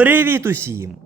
Привіт усім!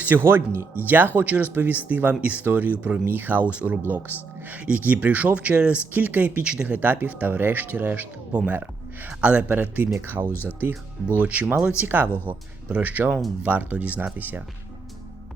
Сьогодні я хочу розповісти вам історію про мій хаос у Roblox, який прийшов через кілька епічних етапів та врешті-решт помер. Але перед тим як хаос затих, було чимало цікавого, про що вам варто дізнатися.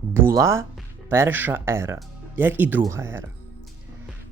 Була перша ера, як і друга ера.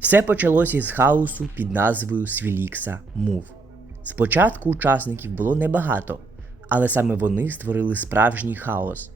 Все почалося з хаосу під назвою Свілікса Мув. Спочатку учасників було небагато, але саме вони створили справжній хаос.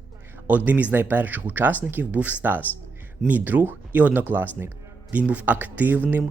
Одним із найперших учасників був Стас, мій друг і однокласник. Він був активним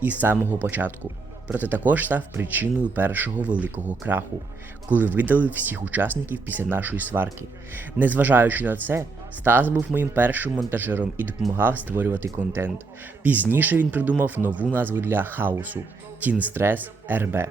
із самого початку, проте також став причиною першого великого краху, коли видали всіх учасників після нашої сварки. Незважаючи на це, Стас був моїм першим монтажером і допомагав створювати контент. Пізніше він придумав нову назву для хаосу Stress RB.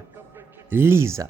Ліза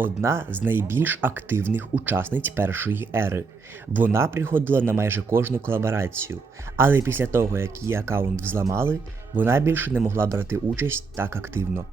одна з найбільш активних учасниць першої ери. Вона приходила на майже кожну колаборацію, але після того, як її аккаунт взламали, вона більше не могла брати участь так активно.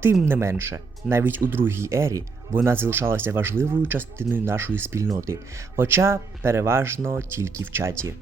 Тим не менше, навіть у другій ері вона залишалася важливою частиною нашої спільноти, хоча переважно тільки в чаті.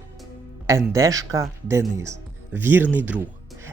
Ендешка Денис вірний друг.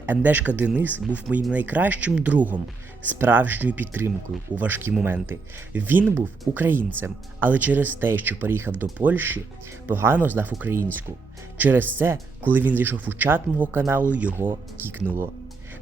Ендешка Денис був моїм найкращим другом, справжньою підтримкою у важкі моменти. Він був українцем, але через те, що переїхав до Польщі, погано знав українську. Через це, коли він зайшов у чат мого каналу, його кікнуло.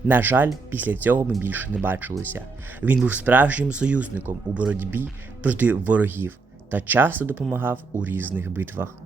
На жаль, після цього ми більше не бачилися. Він був справжнім союзником у боротьбі проти ворогів та часто допомагав у різних битвах.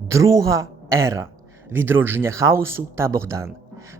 Друга ера відродження хаосу та Богдан.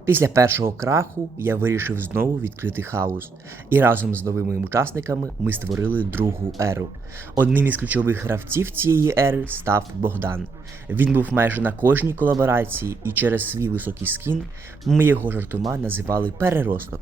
Після першого краху я вирішив знову відкрити хаос, і разом з новими учасниками ми створили другу еру. Одним із ключових гравців цієї ери став Богдан. Він був майже на кожній колаборації, і через свій високий скін ми його жартома називали переросток.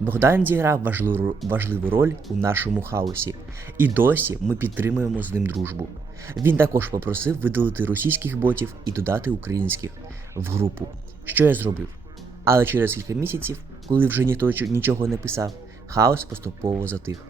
Богдан зіграв важливу, важливу роль у нашому хаосі, і досі ми підтримуємо з ним дружбу. Він також попросив видалити російських ботів і додати українських в групу, що я зробив. Але через кілька місяців, коли вже ніхто нічого не писав, хаос поступово затих.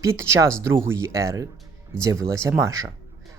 Під час другої ери з'явилася Маша.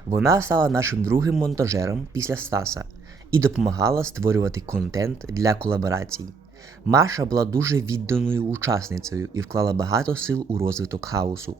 Вона стала нашим другим монтажером після Стаса і допомагала створювати контент для колаборацій. Маша була дуже відданою учасницею і вклала багато сил у розвиток хаосу.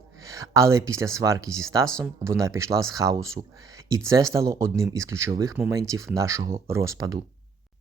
Але після сварки зі Стасом вона пішла з хаосу, і це стало одним із ключових моментів нашого розпаду.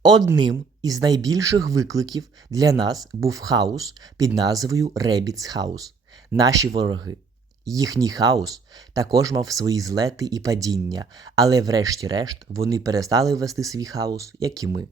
Одним із найбільших викликів для нас був хаос під назвою Rabbids House. Наші вороги. Їхній хаос також мав свої злети і падіння, але врешті-решт вони перестали вести свій хаос, як і ми.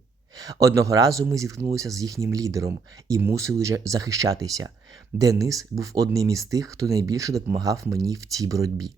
Одного разу ми зіткнулися з їхнім лідером і мусили захищатися. Денис був одним із тих, хто найбільше допомагав мені в цій боротьбі.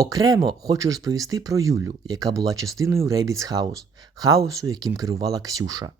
Окремо хочу розповісти про Юлю, яка була частиною Rabbids House, хаосу, яким керувала Ксюша.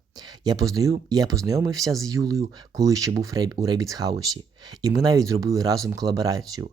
Я, познаю... я познайомився з Юлею, коли ще був у Rabbids House, і ми навіть зробили разом колаборацію.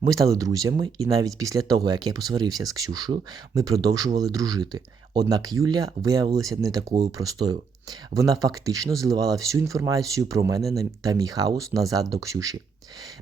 Ми стали друзями, і навіть після того, як я посварився з Ксюшею, ми продовжували дружити. Однак Юля виявилася не такою простою. Вона фактично зливала всю інформацію про мене та мій хаос назад до Ксюші.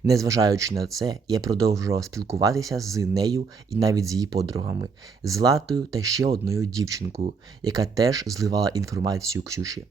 Незважаючи на це, я продовжував спілкуватися з нею і навіть з її подругами, Златою та ще одною дівчинкою, яка теж зливала інформацію Ксюші.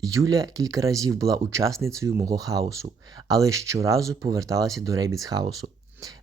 Юля кілька разів була учасницею мого хаосу, але щоразу поверталася до Ребіц хаосу.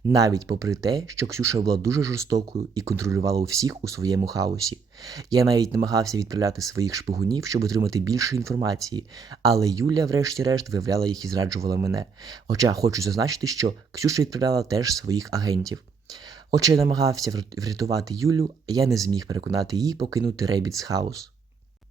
Навіть попри те, що Ксюша була дуже жорстокою і контролювала усіх у своєму хаосі. Я навіть намагався відправляти своїх шпигунів, щоб отримати більше інформації, але Юля, врешті-решт, виявляла їх і зраджувала мене. Хоча хочу зазначити, що Ксюша відправляла теж своїх агентів. Хоча я намагався врятувати Юлю, я не зміг переконати її покинути Ребіц хаус.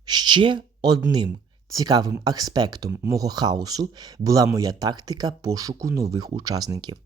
Ще одним цікавим аспектом мого хаосу була моя тактика пошуку нових учасників.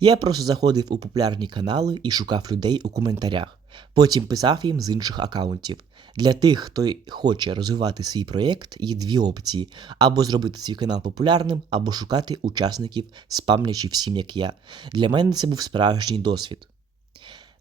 Я просто заходив у популярні канали і шукав людей у коментарях, потім писав їм з інших акаунтів. Для тих, хто хоче розвивати свій проєкт, є дві опції: або зробити свій канал популярним, або шукати учасників, спамлячи всім, як я. Для мене це був справжній досвід.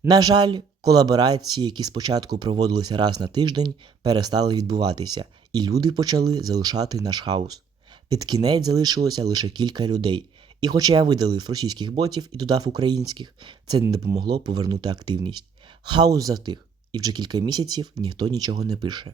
На жаль, колаборації, які спочатку проводилися раз на тиждень, перестали відбуватися, і люди почали залишати наш хаос. Під кінець залишилося лише кілька людей, І хоча я видалив російських ботів і додав українських, це не допомогло повернути активність. Хаос затих, і вже кілька місяців ніхто нічого не пише.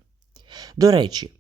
До речі,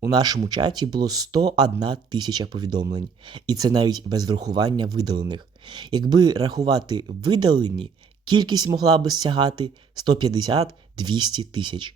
у нашому чаті було 101 тисяча повідомлень, і це навіть без врахування видалених. Якби рахувати видалені, кількість могла би сягати 150-200 тисяч.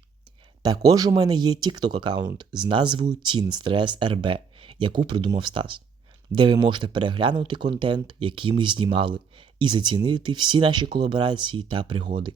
Також у мене є TikTok аккаунт з назвою Teen Stress яку придумав Стас, де ви можете переглянути контент, який ми знімали, і зацінити всі наші колаборації та пригоди.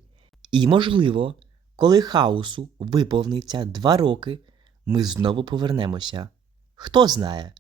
І, можливо, коли хаосу виповниться два роки, ми знову повернемося. Хто знає,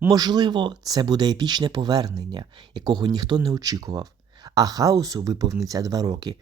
можливо, це буде епічне повернення, якого ніхто не очікував, а хаосу виповниться два роки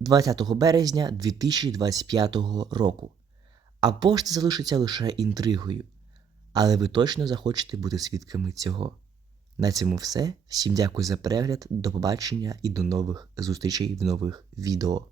20 березня 2025 року. А пошта залишиться лише інтригою. Але ви точно захочете бути свідками цього. На цьому все. Всім дякую за перегляд, до побачення і до нових зустрічей в нових відео.